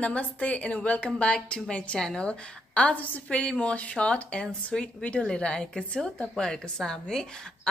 नमस्ते and welcome back to my channel आज चाहिँ फेरि म सर्ट एन्ड स्विट भिडियो लिएर आएको छु तपाईँहरूको सामने।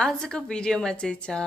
आजको भिडियोमा चाहिँ छ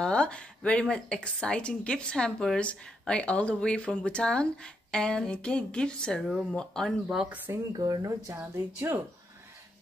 very much exciting gift hampers है all the way from Bhutan and केही गिफ्ट्सहरू म अनबक्सिङ गर्नु जाँदैछु।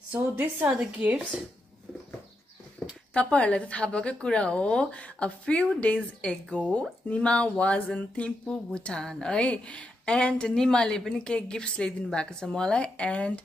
So this are the gifts तपाईँहरूलाई त थाहा भएकै कुरा हो। A few days ago Nima was in Thimphu Bhutan है। एन्ड निमाले पनि केही गिफ्ट्स ल्याइदिनु भएको छ मलाई. And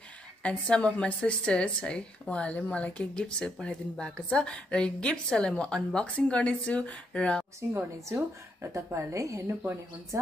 and some of my sisters है उहाँहरूले मलाई केही गिफ्ट्सहरू पठाइदिनु भएको छ. र यो गिफ्ट्सहरूलाई म अनबक्सिङ गर्नेछु र अनबक्सिङ गर्नेछु र तपाईँहरूले हेर्नुपर्ने हुन्छ.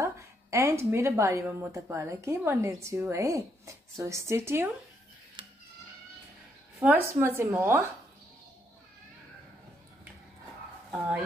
एन्ड मेरो बारेमा म तपाईँहरूलाई केही भन्ने छु है सो स्टेट्यु फर्स्टमा चाहिँ म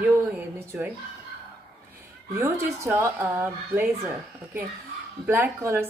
यो हेर्नेछु है. यो चाहिँ छ ब्लेजर ओके ब्ल्याक कलर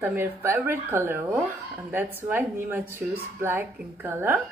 त मेरो फेभरेट कलर हो and that's why Nima choose black in colour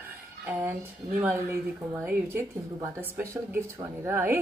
and निमाले ल्याइदिएको मलाई यो चाहिँ थिम्पूबाट स्पेसल गिफ्ट भनेर है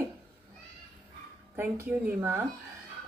थ्याङ्क यू निमा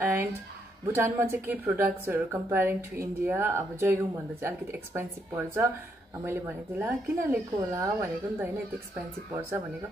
एन्ड भुटानमा चाहिँ केही प्रोडक्ट्सहरू कम्पेरिङ टु इन्डिया अब जयगाउँभन्दा चाहिँ अलिकति एक्सपेन्सिभ पर्छ। मैले भनेको थिएँ ला किन लिएको होला? भनेको नि त होइन यति एक्सपेन्सिभ पर्छ भनेको।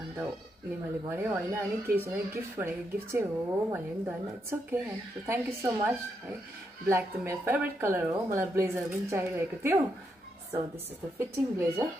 अन्त निमाले भन्यो होइन अनि केही छैन गिफ्ट भनेको गिफ्ट चाहिँ हो भन्यो नि त होइन it's okay thank you so much है ब्ल्याक त मेरो फेभरेट कलर हो मलाई ब्लेजर पनि चाहिरहेको थियो so this is the fitting blazer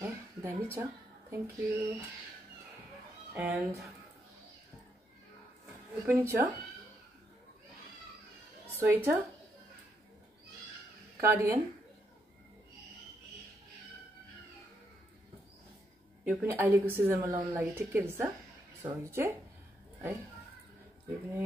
है दामी छ थ्याङ्क यू एन्ड यो पनि छ स्वेटर कार्डियन यो पनि अहिलेको सिजनमा लाउनु लागि ठिकै रहेछ। सो यो चाहिँ है यो पनि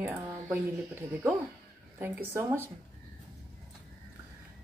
बहिनीले पठाइदिएको। थ्याङ्क यू सो मच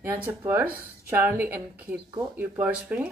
यहाँ छ पर्स चार्ली एन्ड खेतको यो पर्स पनि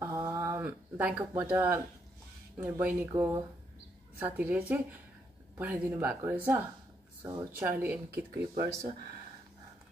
ब्याङ्ककबाट मेरो बहिनीको साथीले चाहिँ पठाइदिनु भएको रहेछ। सो चार्ली एन्ड किटको यो पर्स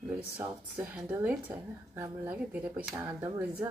भेरी सफ्ट छ ह्यान्डल इट होइन? राम्रो लाग्यो। धेरै पैसा आँट्दा पनि रहेछ।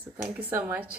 So thank you so much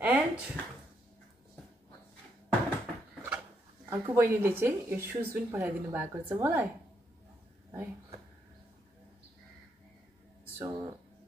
and अर्को बहिनीले चाहिँ यो सुज पनि पठाइदिनु भएको छ मलाई है? सो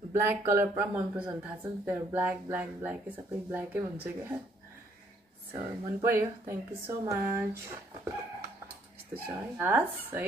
ब्ल्याक कलर पुरा मनपर्छ भने थाहा छ नि त्यो ब्ल्याक ब्ल्याक ब्ल्याकै सबै ब्ल्याकै हुन्छ क्या? सो मन पऱ्यो थ्याङ्क यू सो मच यस्तो छ है। हास है।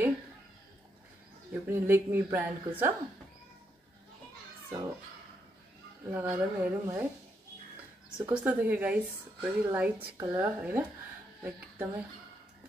यो पनि लेक्मी ब्रान्डको छ। सो लगाएर पनि हेरौँ है। सो कस्तो देख्यो गाइस भेरी लाइट कलर होइन? लाइक एकदमै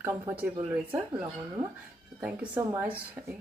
कम्फर्टेबल रहेछ लगाउनुमा। So thank you so much है।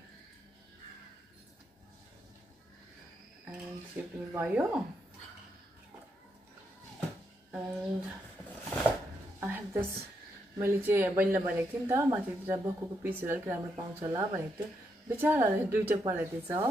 एन्ड यो पनि भयो एन्ड आई हेभ दिस मैले चाहिँ बहिनीलाई भनेको थिएँ नि त माथितिर बक्कुको पिसहरू अलिक राम्रो पाउँछ होला भनेको थियो। बिचराहरूले दुइटा पढाइदिएछ हो।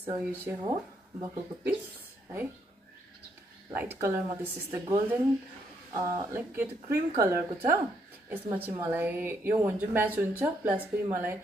सो यो चाहिँ हो बक्कुको पिस है। लाइट कलरमा this is the golden like यो त क्रिम कलरको छ। यसमा चाहिँ मलाई यो हुन्छ म्याच हुन्छ। प्लस फेरि मलाई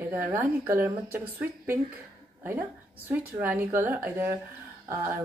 यता रानी कलर मजाको स्विट पिङ्क होइन? स्विट रानी कलर यता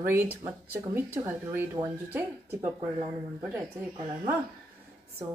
रेड मजाको मिठो खालको रेड भन्छु चाहिँ टिपअप गरेर लाउनु मन परिरहेको छ यो कलरमा so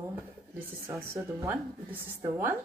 this is also the one this is the one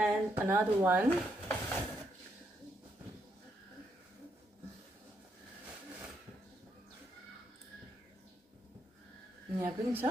and another one यहाँ पनि छ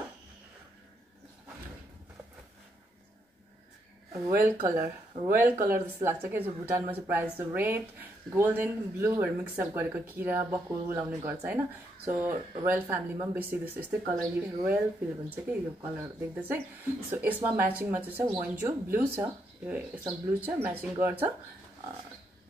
रोयल कलर रोयल कलर जस्तो लाग्छ क्या भुटानमा चाहिँ प्रायः जस्तो रेड गोल्डन ब्लूहरू मिक्सअप गरेको किरा बकुल लाउने गर्छ होइन? सो रोयल फ्यामिलीमा पनि बेसी जस्तो यस्तै कलर यो रोयल फिल हुन्छ कि यो कलर देख्दा चाहिँ। सो यसमा म्याचिङमा चाहिँ छ। वन्जु ब्लू छ। यो यसमा ब्लू छ म्याचिङ गर्छ।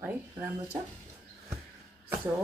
है राम्रो छ। So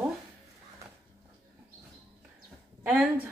and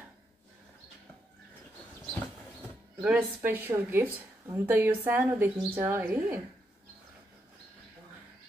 very special gift हुन त यो सानो देखिन्छ है?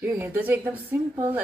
यो हेर्दा चाहिँ एकदम सिम्पल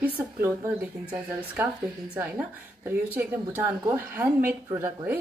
पिस अफ क्लोथ मात्रै देखिन्छ स्कार्फ देखिन्छ होइन? तर यो चाहिँ एकदम भुटानको ह्यान्डमेड प्रोडक्ट हो है?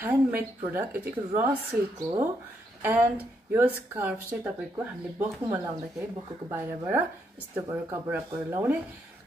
ह्यान्डमेड प्रोडक्ट यो चाहिँ र सिल्क हो. एन्ड यो स्कार्फ चाहिँ तपाईँको हामीले बकुमा लाउँदाखेरि बकुको बाहिरबाट यस्तो गरेर कभर अप गरेर लाउने।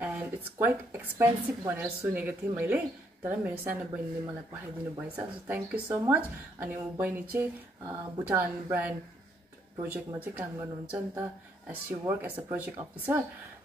एन्ड इट्स क्वाइट एक्सपेन्सिभ भनेर सुनेको थिएँ मैले। तर मेरो सानो बहिनीले मलाई पठाइदिनु भएछ। So thank you so much अनि ऊ बहिनी चाहिँ भुटान ब्रान्ड प्रोजेक्टमा चाहिँ काम गर्नुहुन्छ। नि त as she work as a project officer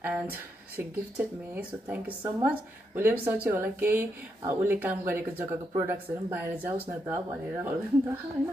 and she gifted me so thank you so much उसले पनि सोच्यो होला केही उसले काम गरेको जग्गाको प्रोडक्ट्सहरू पनि बाहिर जाओस् न त भनेर होला नि त होइन?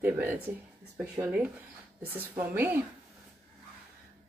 त्यही भएर चाहिँ specially this is for me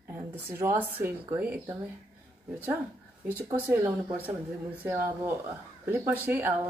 and this is रस सिल्कको है एकदमै। यो छ। यो चाहिँ कसरी लाउनु पर्छ भने चाहिँ अब भोलि पर्सि अब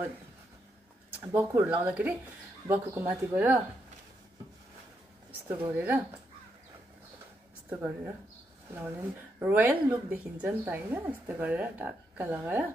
बक्खुहरू लाउँदाखेरि बक्खुको माथिबाट यस्तो गरेर यस्तो गरेर लगाउने रोयल लुक देखिन्छ नि त होइन? यस्तो गरेर ढक्क लगाएर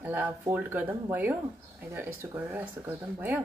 यसलाई फोल्ड गर्दा पनि भयो होइन यस्तो गरेर यस्तो गर्दा पनि भयो।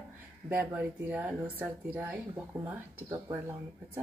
बिहाबारीतिर लोसारतिर है बकुमा टिपक गरेर लाउनुपर्छ।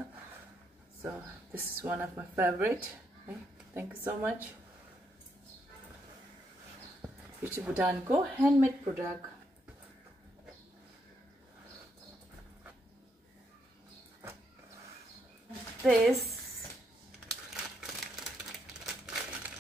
So this is one of my favourite है। थ्याङ्क यू सो मच यो चाहिँ भुटानको handmade product this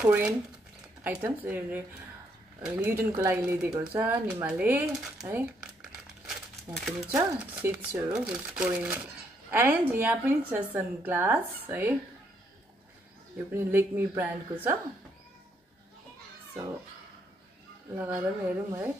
Korean items युटनको लागि ल्याइदिएको छ निमाले है यहाँ पनि छ सिट्सहरू कोरियन एन्ड यहाँ पनि छ सनग्लास है यो पनि लेक्मी ब्रान्डको छ सो लगाएर पनि हेरौँ है।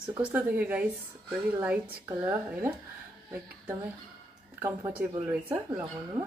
सो कस्तो देख्यो गाइस भेरी लाइट कलर होइन? लाइक एकदमै कम्फर्टेबल रहेछ लगाउनुमा।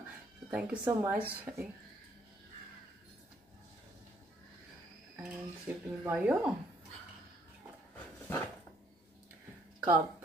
थ्याङ्क यू सो मच है। एन्ड यो पनि भयो। Cup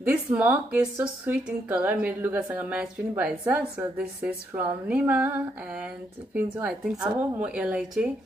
this mug is so sweet in colour मेरो लुगासँग म्याच पनि भएछ। So this is from Nima and Pinchu I think अब म यसलाई चाहिँ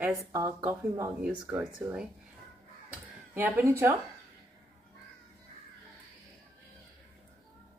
as a coffee mug use गर्छु है यहाँ पनि छ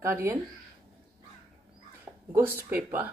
गार्डियन गोस्ट पेपर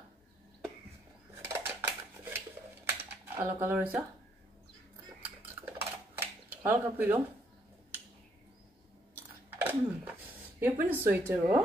अलग कलर रहेछ हल्का पिरो यो पनि स्वेटर हो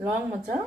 लङमा छ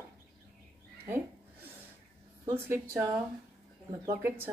फुल स्लिप छ पकेट छ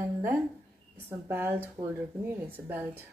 एन्ड देन यसमा बेल्ट होल्डर पनि रहेछ belt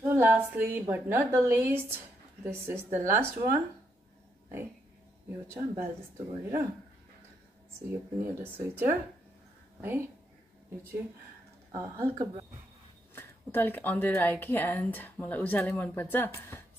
So lastly but not the least, this is the last one. है? यो छ बेल्ट जस्तो गरेर। सो यो पनि एउटा स्वेटर है? यो चाहिँ हल्का उता अलिक अँधेरो आयो कि एन्ड मलाई उज्यालै मनपर्छ।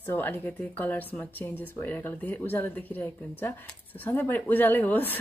सो अलिकति कलर्समा चेन्जेस भइरहेकोले धेरै उज्यालो देखिरहेको हुन्छ। सो सधैँभरि उज्यालै होस्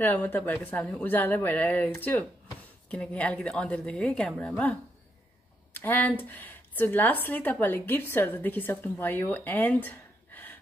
र म तपाईँहरूको सामने उज्यालै भइरहेको छु। किनकि अलिकति अँधेरो देखेँ क्यामेरामा। एन्ड सो लास्टली तपाईँहरूले गिफ्ट्सहरू त देखिसक्नुभयो। एन्ड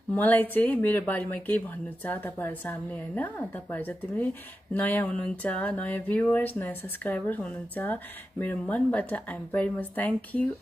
मलाई चाहिँ मेरो बारेमा केही भन्नु छ तपाईँहरू सामने होइन? तपाईँहरू जति पनि नयाँ हुनुहुन्छ नयाँ भ्युवर्स नयाँ सब्सक्राइबर्स हुनुहुन्छ मेरो मनबाट I'm very much thank you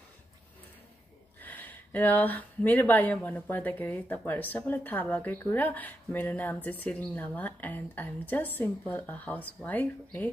र मेरो बारेमा भन्नुपर्दाखेरि तपाईँहरू सबैलाई थाहा भएकै कुरा मेरो नाम चाहिँ Tsering Lama and I am just simple a housewife है।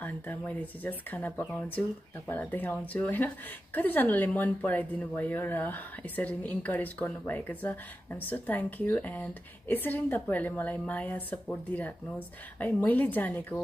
अन्त मैले चाहिँ जस्ट खाना पकाउँछु तपाईँलाई देखाउँछु होइन। कतिजनाले मन पराइदिनु भयो र यसरी नै इन्करेज गर्नुभएको छ। I'm so thank you and यसरी नै तपाईँहरूले मलाई माया सपोर्ट दिइराख्नुहोस्। है मैले जानेको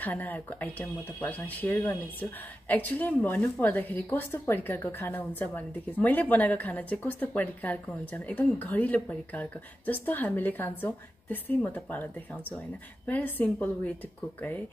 खानाहरूको आइटम म तपाईँहरूसँग सेयर गर्नेछु। एक्चुली भन्नुपर्दाखेरि कस्तो प्रकारको खाना हुन्छ भनेदेखि मैले बनाएको खाना चाहिँ कस्तो प्रकारको हुन्छ भने एकदम घरिलो प्रकारको। जस्तो हामीले खान्छौँ त्यस्तै म तपाईँहरूलाई देखाउँछु होइन। Very simple way to cook है।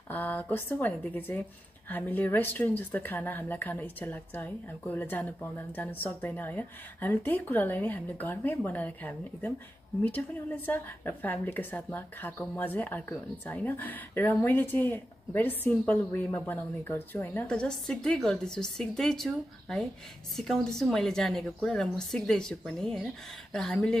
कस्तो भनेदेखि चाहिँ हामीले रेस्टुरेन्ट जस्तो खाना हामीलाई खानु इच्छा लाग्छ है। हामी कोही बेला जानु पाउँदैन जानु सक्दैन होइन। हामीले त्यही कुरालाई नै हामीले घरमै बनाएर खायो भने एकदम मिठो पनि हुनेछ र फ्यामिलीको साथमा खाएको मजै अर्को हुन्छ होइन? र मैले चाहिँ भेरी सिम्पल वेमा बनाउने गर्छु होइन? त जस्ट सिक्दै गर्दैछु सिक्दैछु है? सिकाउँदैछु मैले जानेको कुरा र म सिक्दैछु पनि होइन? र हामीले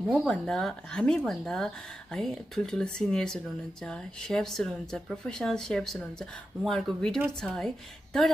मभन्दा हामीभन्दा है ठुल्ठुलो सिनियर्सहरू हुनुहुन्छ सेफ्सहरू हुन्छ प्रोफेसनल सेफ्सहरू हुन्छ उहाँहरूको भिडियो छ है? तर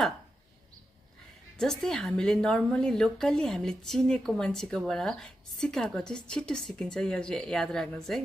जस्तै हामीले नर्मली लोकल्ली हामीले चिनेको मान्छेकोबाट सिकाएको चाहिँ छिट्टो सिकिन्छ यो चाहिँ याद राख्नुहोस् है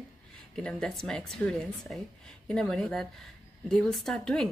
किनभने द्याट्स माई एक्सपिरियन्स है। किनभने that they will start doing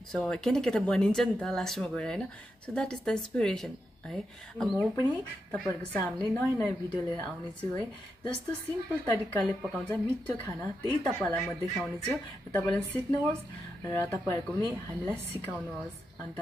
so के न के त बनिन्छ नि त लास्टमा गएर होइन? So that is the inspiration है। म पनि तपाईँहरूको सामने नयाँ नयाँ भिडियो लिएर आउने छु है। जस्तो सिम्पल तरिकाले पकाउँछ मिठो खाना त्यही तपाईँलाई म देखाउने छु तपाईँलाई सिक्नुहोस् र तपाईँहरूको पनि हामीलाई सिकाउनुहोस्। अन्त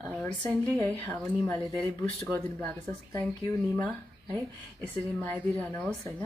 रिसेन्टली है अब निमाले धेरै बुस्ट गरिदिनु भएको छ। थ्याङ्क यू निमा है यसरी माया दिइरहनुहोस् होइन।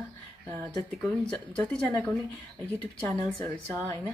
जतिको पनि जतिजनाको पनि युट्युब च्यानल्सहरू छ होइन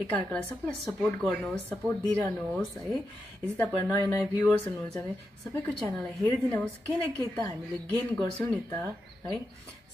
एकअर्कालाई सबैलाई सपोर्ट गर्नुहोस् सपोर्ट दिइरहनुहोस् है। यदि तपाईँ नयाँ नयाँ भ्युवर्स हुनुहुन्छ भने सबैको च्यानललाई हेरिदिनुहोस् केही न केही त हामीले गेन गर्छौँ नि त है।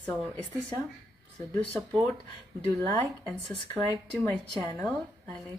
सो यस्तै छ। So do support do like and subscribe to my channel अनि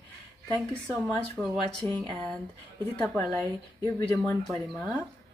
thank you so much for watching and यदि तपाईँहरूलाई यो भिडियो मन परेमा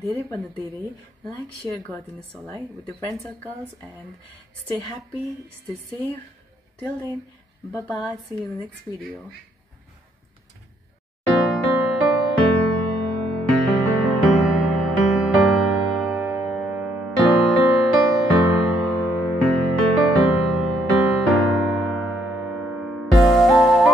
धेरैभन्दा धेरै लाइक सेयर गरिदिनुहोस् होला है with the friend circles and stay happy stay safe till then you in the next video.